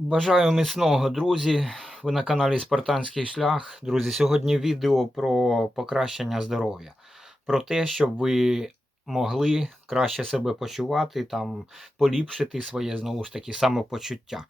Бажаю міцного, друзі. Ви на каналі Спартанський шлях. Друзі, сьогодні відео про покращення здоров'я. Про те, щоб ви могли краще себе почувати, там, поліпшити своє знову ж таки самопочуття.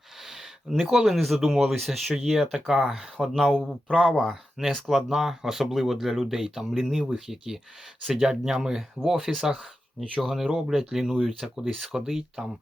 Ніколи не задумувалися, що є така одна вправа, нескладна, особливо для людей там лінивих, які сидять днями в офісах, нічого не роблять, лінуються кудись сходить там.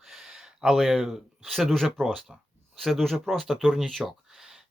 Але все дуже просто. Все дуже просто, турнічок.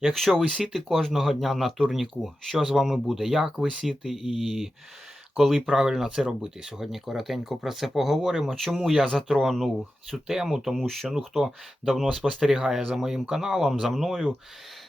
Якщо висіти кожного дня на турніку, що з вами буде? Як висіти і коли правильно це робити? Сьогодні коротенько про це поговоримо. Чому я затронув цю тему? Тому що ну, хто давно спостерігає за моїм каналом, за мною,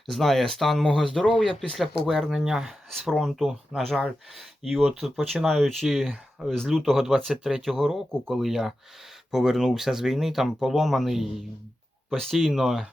знає стан мого здоров'я після повернення з фронту, на жаль. І от починаючи е, з лютого 23-го року, коли я повернувся з війни, там поломаний постійно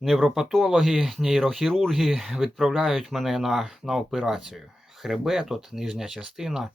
невропатологи, нейрохірурги відправляють мене на, на операцію. Хребет, от нижня частина.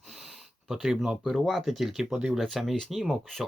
Потрібно оперувати, тільки подивляться мій снімок, все.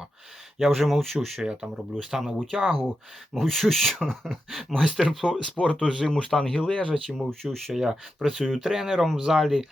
Я вже мовчу, що я там роблю станову тягу, мовчу, що майстер спорту з жиму штанги лежачі, мовчу, що я працюю тренером в залі.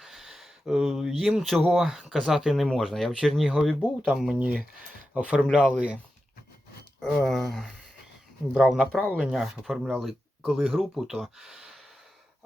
Е, Їм цього казати не можна. Я в Чернігові був, там мені оформляли, е, брав направлення, оформляли коли групу, то.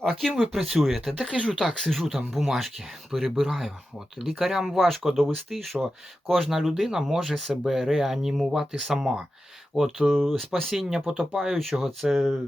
А ким ви працюєте? Да кажу так, сижу там бумажки, перебираю. От. Лікарям важко довести, що кожна людина може себе реанімувати сама. От е, спасіння потопаючого це,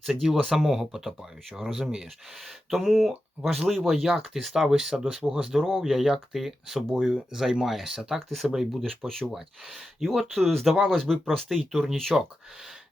це діло самого потопаючого, розумієш? Тому важливо, як ти ставишся до свого здоров'я, як ти собою займаєшся, так ти себе і будеш почувати. І от, е, здавалось би, простий турнічок.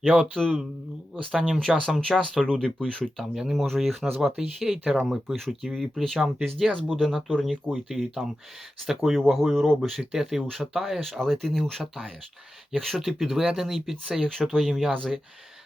Я от е, останнім часом часто люди пишуть там, я не можу їх назвати і хейтерами, пишуть, і, плечам піздець буде на турніку, і ти там з такою вагою робиш, і те ти ушатаєш, але ти не ушатаєш. Якщо ти підведений під це, якщо твої м'язи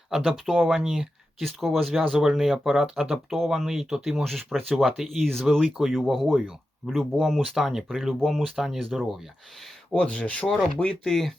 адаптовані, кістково-зв'язувальний апарат адаптований, то ти можеш працювати і з великою вагою в будь-якому стані, при будь-якому стані здоров'я. Отже, що робити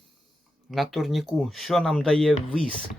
на турніку? Що нам дає віз?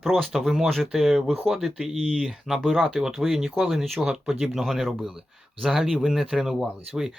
Просто ви можете виходити і набирати. От ви ніколи нічого подібного не робили. Взагалі ви не тренувались. Ви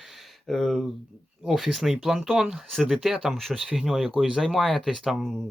е, офісний плантон, сидите там, щось фігньою якоюсь займаєтесь там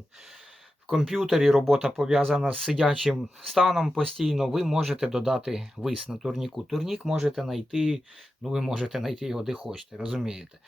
комп'ютері, робота пов'язана з сидячим станом постійно. Ви можете додати вис на турніку. Турнік можете знайти, ну ви можете знайти його де хочете, розумієте?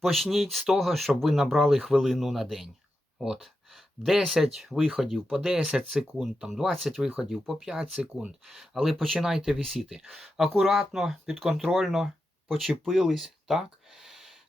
Почніть з того, щоб ви набрали хвилину на день. От. 10 виходів по 10 секунд, там 20 виходів по 5 секунд. Але починайте висіти. Акуратно, підконтрольно, почепились, так?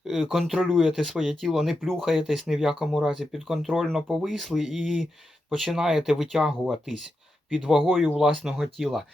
Е, Контролюєте своє тіло, не плюхаєтесь ні в якому разі, підконтрольно повисли і починаєте витягуватись під вагою власного тіла.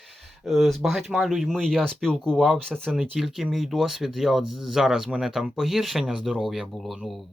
Е, З багатьма людьми я спілкувався, це не тільки мій досвід. Я от зараз в мене там погіршення здоров'я було. Ну,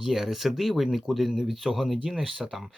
є рецидиви, нікуди від цього не дінешся. Там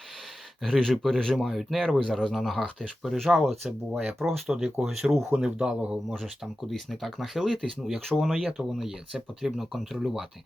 грижі пережимають нерви, зараз на ногах теж пережало. Це буває просто до якогось руху невдалого, можеш там кудись не так нахилитись. Ну, якщо воно є, то воно є. Це потрібно контролювати.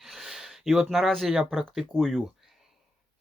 І от наразі я практикую.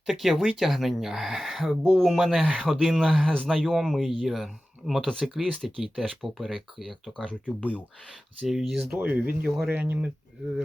Таке витягнення. Був у мене один знайомий е, мотоцикліст, який теж поперек, як то кажуть, убив цією їздою. Він його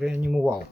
реанімував.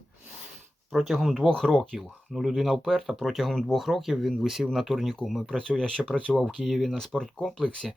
Протягом двох років, ну людина вперта, протягом двох років він висів на турніку. Ми працю... Я ще працював в Києві на спорткомплексі.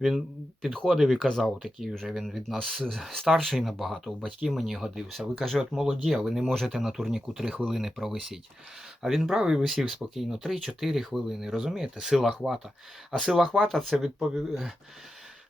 Він підходив і казав, такий вже він від нас старший набагато, у батьки мені годився. Ви каже, от молоді, а ви не можете на турніку три хвилини провисіти. А він брав і висів спокійно 3-4 хвилини. Розумієте? Сила хвата. А сила хвата це відпові...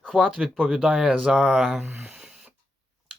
хват відповідає за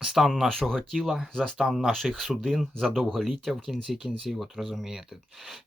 стан нашого тіла, за стан наших судин, за довголіття в кінці кінців. От розумієте,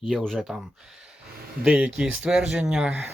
є вже там деякі ствердження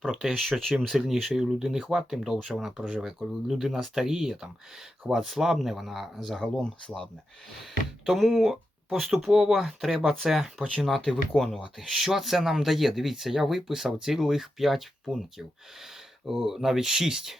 про те, що чим сильніший у людини хват, тим довше вона проживе. Коли людина старіє, там хват слабне, вона загалом слабне. Тому поступово треба це починати виконувати. Що це нам дає? Дивіться, я виписав цілих 5 пунктів, навіть 6.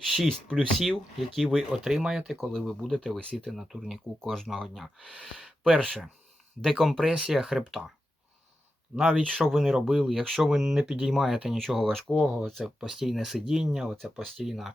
6 плюсів, які ви отримаєте, коли ви будете висіти на турніку кожного дня. Перше декомпресія хребта. Навіть що ви не робили, якщо ви не підіймаєте нічого важкого, це постійне сидіння, оце постійна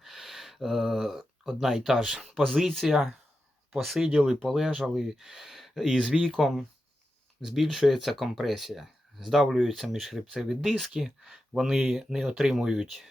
е, одна і та ж позиція, посиділи, полежали, і з віком збільшується компресія, здавлюються міжхребцеві диски, вони не отримують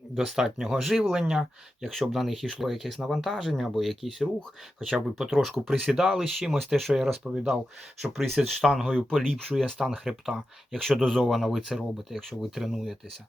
достатнього живлення, якщо б на них йшло якесь навантаження або якийсь рух, хоча б потрошку присідали з чимось, те, що я розповідав, що присід штангою поліпшує стан хребта, якщо дозовано ви це робите, якщо ви тренуєтеся,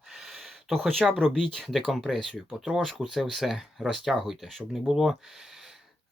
то хоча б робіть декомпресію. Потрошку це все розтягуйте, щоб не було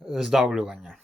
е, здавлювання.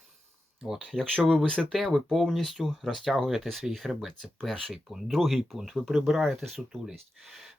От. Якщо ви висите, ви повністю розтягуєте свій хребет. Це перший пункт. Другий пункт. Ви прибираєте сутулість.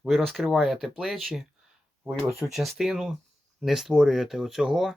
Ви розкриваєте плечі, ви оцю частину не створюєте оцього.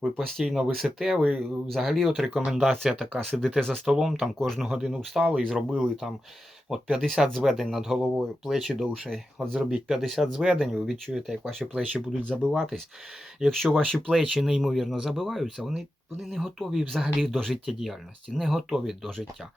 Ви постійно висите, ви взагалі от рекомендація така: сидите за столом, там кожну годину встали і зробили там от 50 зведень над головою, плечі до ушей. От зробіть 50 зведень, ви відчуєте, як ваші плечі будуть забиватись. Якщо ваші плечі неймовірно забиваються, вони, вони не готові взагалі до життєдіяльності, не готові до життя.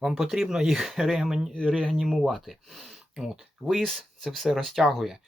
Вам потрібно їх реанімувати. От. Вис це все розтягує.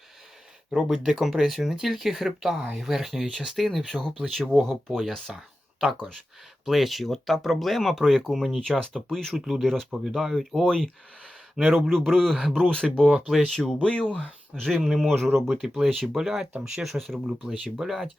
Робить декомпресію не тільки хребта, а й верхньої частини всього плечового пояса. Також плечі. От та проблема, про яку мені часто пишуть, люди розповідають: ой, не роблю бруси, бо плечі убив, жим не можу робити, плечі болять, там ще щось роблю, плечі болять.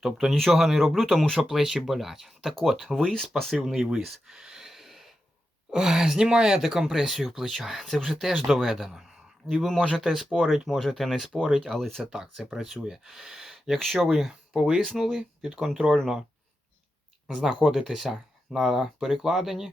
Тобто нічого не роблю, тому що плечі болять. Так от, вис, пасивний вис, знімає декомпресію плеча. Це вже теж доведено. І ви можете спорити, можете не спорити, але це так, це працює. Якщо ви повиснули підконтрольно, знаходитеся на перекладині,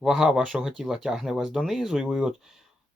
вага вашого тіла тягне вас донизу, і ви от,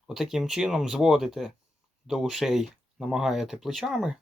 от таким чином зводите до ушей, намагаєте плечами,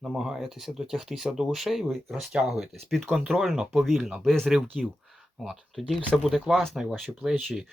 намагаєтеся дотягтися до ушей, ви розтягуєтесь підконтрольно, повільно, без ривків. От. Тоді все буде класно, і ваші плечі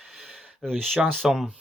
е, з часом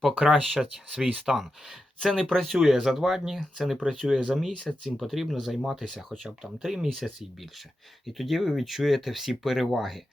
покращать свій стан. Це не працює за два дні, це не працює за місяць, цим потрібно займатися хоча б там три місяці і більше. І тоді ви відчуєте всі переваги.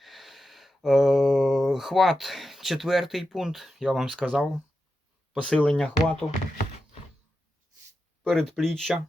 Е, хват, четвертий пункт, я вам сказав. Посилення хвату. Передпліччя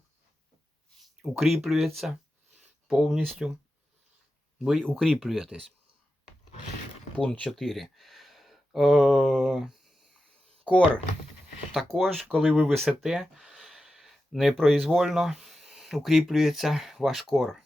укріплюється повністю. Ви укріплюєтесь. Пункт 4. Е, кор також, коли ви висите, непроізвольно укріплюється ваш кор.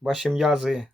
Ваші м'язи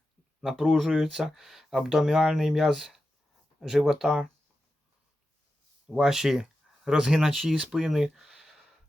напружуються, абдоміальний м'яз живота, ваші розгиначі спини, е,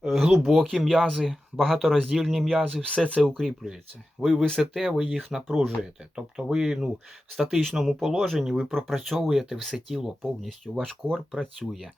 глибокі м'язи, багатороздільні м'язи, все це укріплюється. Ви висите, ви їх напружуєте. Тобто ви ну, в статичному положенні ви пропрацьовуєте все тіло повністю. Ваш кор працює.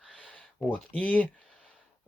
От. І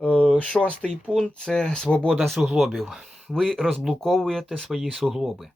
е, шостий пункт це свобода суглобів. Ви розблоковуєте свої суглоби.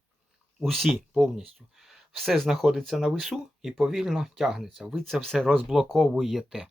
Усі повністю. Все знаходиться на весу і повільно тягнеться. Ви це все розблоковуєте.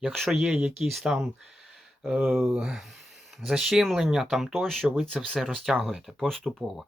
Якщо є якісь там е, защемлення, там тощо, ви це все розтягуєте поступово.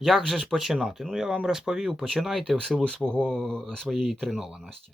Як же ж починати? Ну, я вам розповів, починайте в силу свого, своєї тренованості.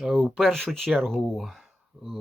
Е, У першу чергу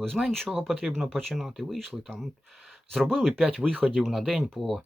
з меншого потрібно починати. Вийшли там, зробили 5 виходів на день по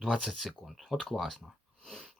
20 секунд. От класно.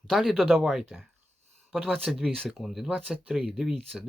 Далі додавайте. По 22 секунди, 23, дивіться.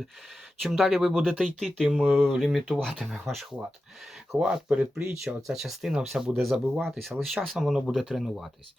Чим далі ви будете йти, тим е, лімітуватиме ваш хват. Хват, передпліччя, оця частина вся буде забиватись, але з часом воно буде тренуватись.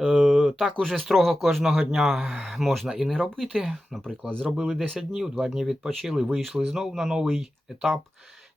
Е, так уже строго кожного дня можна і не робити. Наприклад, зробили 10 днів, 2 дні відпочили, вийшли знову на новий етап,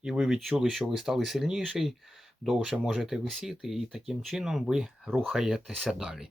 і ви відчули, що ви стали сильніший, довше можете висіти, і таким чином ви рухаєтеся далі.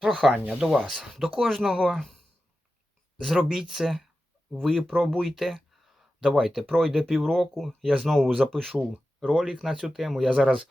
Прохання до вас, до кожного. Зробіть це, випробуйте. Давайте, пройде півроку, я знову запишу ролик на цю тему. Я зараз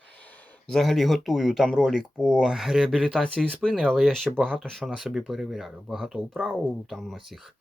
взагалі готую там ролик по реабілітації спини, але я ще багато що на собі перевіряю. Багато вправ, там цих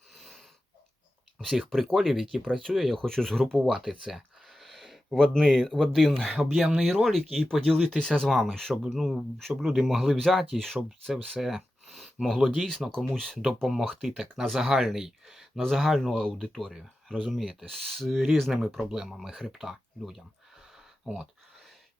всіх приколів, які працює, я хочу згрупувати це в, одни, в один об'ємний ролик і поділитися з вами, щоб, ну, щоб люди могли взяти і щоб це все могло дійсно комусь допомогти так на загальний, на загальну аудиторію. розумієте, з різними проблемами хребта людям. От.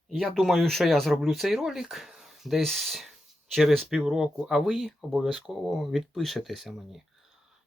Я думаю, що я зроблю цей ролик десь через півроку, а ви обов'язково відпишетеся мені.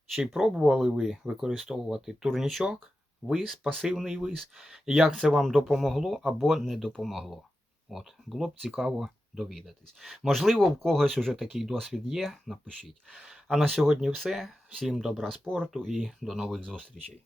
Чи пробували ви використовувати турнічок, вис, пасивний вис, і як це вам допомогло або не допомогло? От, було б цікаво довідатись. Можливо, в когось уже такий досвід є, напишіть. А на сьогодні все. Всім добра спорту і до нових зустрічей.